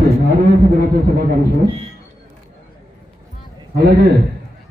మరొకసారి ఆదివాసీ దినోత్సవ శుభాకాంక్షలు అలాగే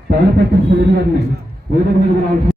తాడపత్రి సిలిండర్ని వేదిక మీద రావాల్సిన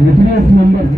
విజిలెన్స్ మెంబర్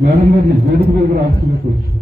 మేడం గారిని వేదిక మీద రావాల్సింది కూర్చో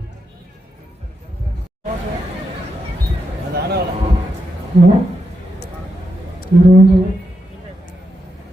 ఈరోజు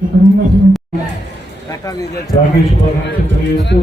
ఇక్కడ ఉన్న రాకేష్ కుమార్ తెలియజేస్తూ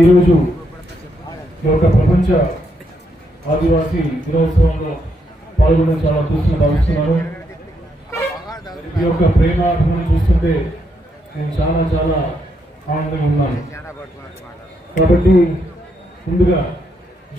ఈరోజు ఈ యొక్క ప్రపంచ ఆదివాసీ దినోత్సవంలో పాల్గొనడం చాలా అదృష్టంగా భావిస్తున్నాను. ఈ యొక్క ప్రేమ అభిమానం చూస్తుంటే నేను చాలా చాలా ఆనందంగా ఉన్నాను. కాబట్టి ముందుగా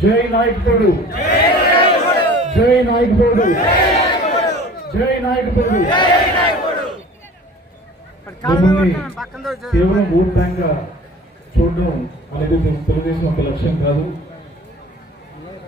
జై నాయకుడు. జై నాయకుడు. జై నాయకుడు. కేవలం ఓట్ బ్యాంక్గా చూడడం అనేది మేము తెలుగుదేశం ఒక లక్ష్యం కాదు.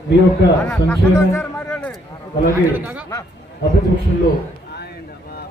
మీ యొక్క సంక్షేమం అలాగే అభివృద్ధి విషయంలో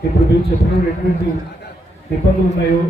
ఇప్పుడు మీరు చెప్పిన ఎటువంటి ఇబ్బందులు ఉన్నాయో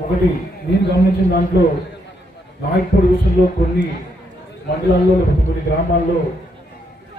ఒకటి నేను గమనించిన దాంట్లో నాయకుడి విషయంలో కొన్ని మండలాల్లో కొన్ని గ్రామాల్లో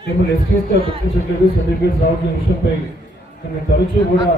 మిమ్మల్ని ఎస్కేస్తే గుర్తించట్లేదు సర్టిఫికేట్స్ రావట్లే విషయంపై నేను తరచూ కూడా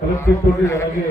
కలెక్టర్ తోటి అలాగే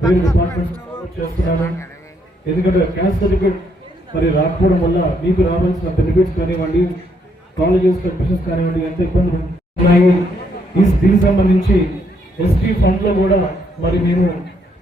డిపార్ట్మెంట్ చేస్తున్నాను ఎందుకంటే క్యాస్ట్ సర్టిఫికేట్ మరి రాకపోవడం వల్ల మీకు రావాల్సిన బెనిఫిట్స్ కానివ్వండి కాలేజెస్ అడ్మిషన్స్ కానివ్వండి ఎంత ఇబ్బందులు ఉన్నాయి. ఈ దీనికి సంబంధించి ఎస్టీ ఫండ్లో కూడా మరి మేము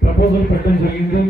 ప్రపోజల్ పెట్టడం జరిగింది.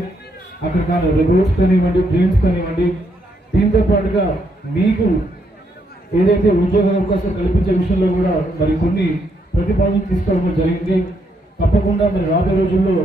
అక్కడ కానీ రెగ్యులర్స్ కానివ్వండి బ్రెయిన్స్ కానివ్వండి దీంతో పాటుగా మీకు ఏదైతే ఉద్యోగ అవకాశం కల్పించే విషయంలో కూడా మరి కొన్ని ప్రతిపాదనలు తీసుకోవడం జరిగింది. తప్పకుండా మరి రాబోయే రోజుల్లో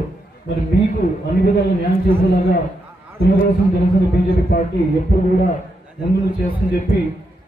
మరి మీకు అన్ని విధాలుగా న్యాయం చేసేలాగా తెలుగుదేశం జనసేన బీజేపీ పార్టీ ఎప్పుడు కూడా ముందు చేస్తుందని చెప్పి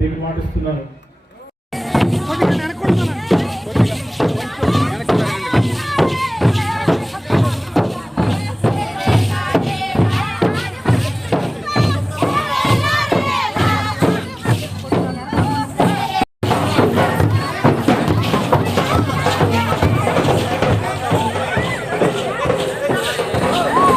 మీకు మాటిస్తున్నాను.